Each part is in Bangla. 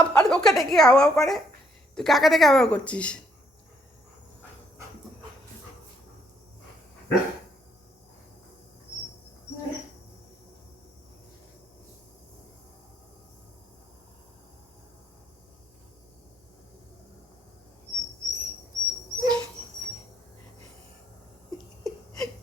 আবার ওখানে গিয়ে হাওয়া করে। তুই কাকা থেকে হাওয়া করছিস?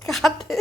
কাঁদে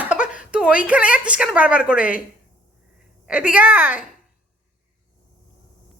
আবার তুই ওইখানে যাচ্ছিস কেন বারবার করে? এদিকে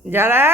যারা?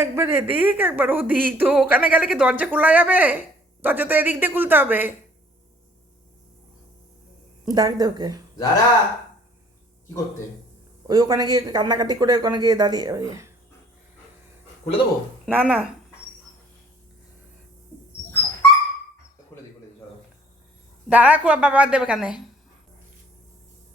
একবার এদিক, একবার ওদিক। তো ওখানে গেলে কি দরজা খোলা যাবে? দরজা তো এদিক দিয়ে খুলতে হবে। ডাক দে ওকে। যারা? কি করতে? ওই ওখানে গিয়ে কান্নাকাটি করে ওখানে গিয়ে দাঁড়িয়ে ওই খুলে দেবো? না না। খুলে দিই খুলে দিই দাঁড়া করে বাবা দেবে কানে?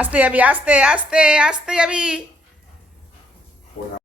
আসতে যাবি আসতে আসতে আসতে যাবি।